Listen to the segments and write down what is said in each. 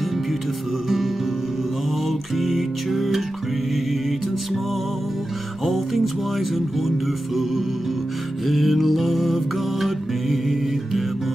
beautiful, all creatures great and small, all things wise and wonderful, in love God made them all.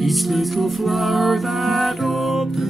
Each little flower that opens,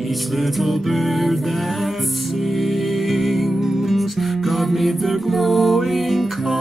each little bird that sings, God made their glowing colors,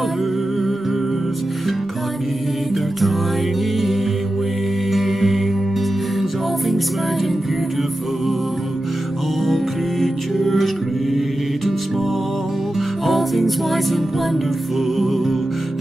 things bright and beautiful, all creatures great and small, all things wise and wonderful,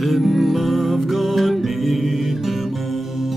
in love God made them all.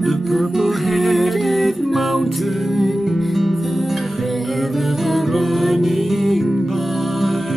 The purple-headed mountain, the river running by,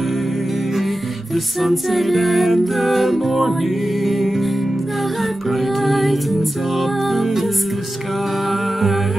the sunset and the morning brightens up the sky.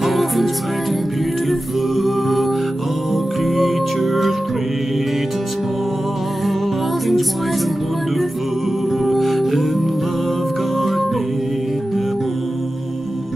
All things bright and beautiful, all creatures great and small, all things wise and wonderful, in love God made them all.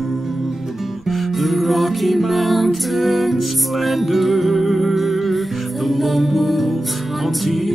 The Rocky Mountain splendor, the lone wolf's haunting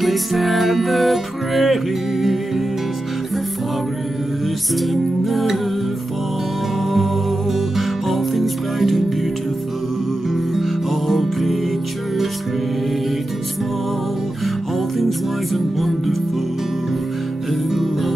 lakes and the prairies, the forest in the fall, all things bright and beautiful, all creatures great and small, all things wise and wonderful, in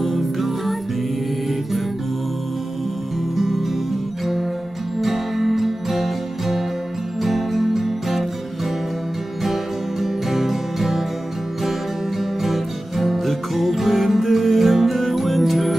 cold wind in the winter,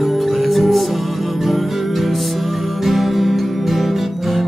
the pleasant summer sun,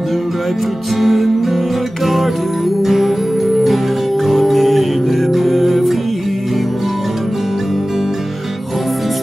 the ripe fruits in the garden, God made them every one.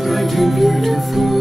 Bright and beautiful,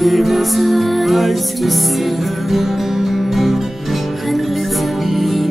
we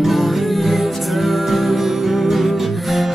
might tell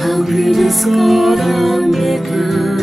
how great is God our Maker,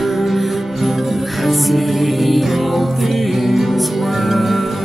who has made all things well.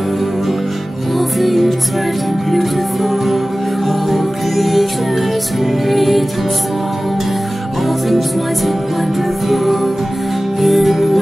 All things bright and beautiful, all creatures great and small, all things wise and wonderful, in